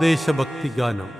ദേശഭക്തി ഗാനം.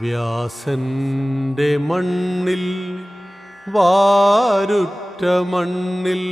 വ്യാസന്റെ മണ്ണിൽ വാരുറ്റ മണ്ണിൽ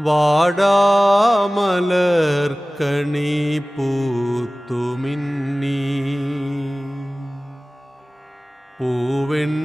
വാടാമലർക്കണി പൂത്തുമിന്നി പൂവെണ്ണിലാവിൽ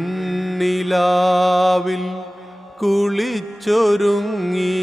കുളിച്ചൊരുങ്ങി.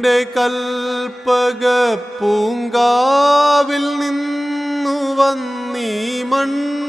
നേരിന്റെ കൽപ്പക പൂങ്കാവിൽ നിന്നു വന്നീ മണ്ണിലാടാത്ത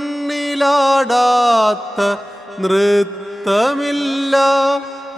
നൃത്തമില്ല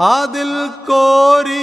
അതിൽ കോരിത്തരിക്കാത്ത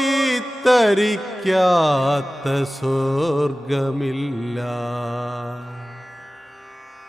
സ്വർഗമില്ല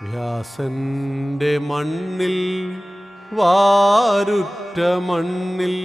വ്യാസന്റെ മണ്ണിൽ വാരുറ്റ മണ്ണിൽ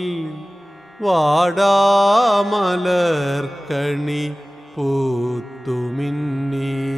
വാടാമലർക്കണി പൂത്തുമിന്നി.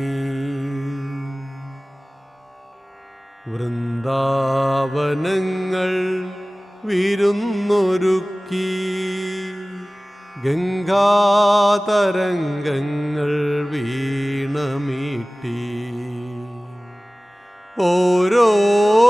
വൃന്ദാവനങ്ങൾ വിരുന്നൊരുക്കി. ഗംഗാതരംഗങ്ങൾ വീണമീട്ടി. ഓരോ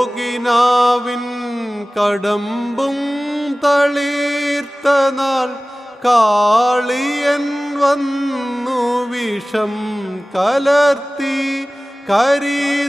കിനാവിൻ കടമ്പും തളീർത്ത നാൾ കാളിയൻ വന്നു വിഷം കലർത്തി കരിനാഗത്തെ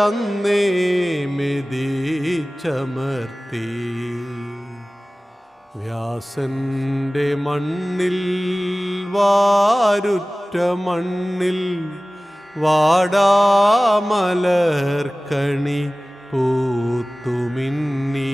അന്നേ മെതിച്ചമർത്തി വ്യാസന്റെ മണ്ണിൽ വാരുറ്റ മണ്ണിൽ വാടാമലർക്കണി പൂത്തുമിന്നി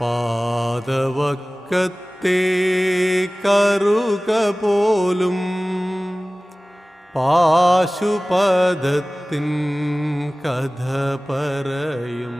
പാതവക്കത്തെ കറുക പോലും പാശുപദത്തിൻ കഥ പറയും.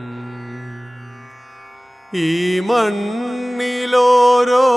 ഈ മണ്ണിലോരോ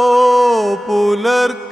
പുലർക്കതിരിന്നും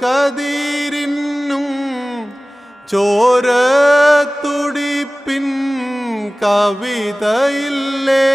ചോര തുടിപ്പിൻ കവിതയില്ലേ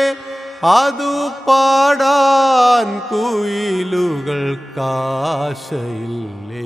അതു പാടാൻ കുയിലുകൾ കാശയില്ലേ?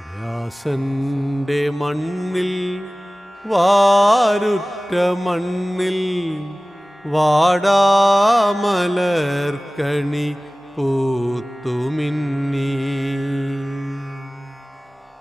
വ്യാസന്റെ മണ്ണിൽ വാരുറ്റ മണ്ണിൽ വാടാമലർക്കണി പൂത്തുമിന്നി.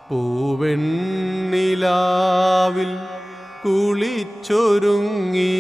പൂവെണ്ണിലാവിൽ കുളിച്ചൊരുങ്ങി.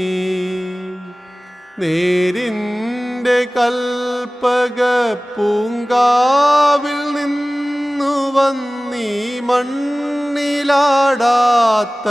നേരിന്റെ കൽപ്പക പൂങ്കാവിൽ നിന്നു വന്നീ മണ്ണിലാടാത്ത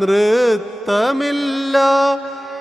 നൃത്തമില്ല.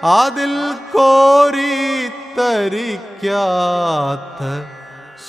അതിൽ കോരിത്തരിക്കാത്ത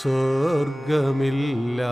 സ്വർഗമില്ല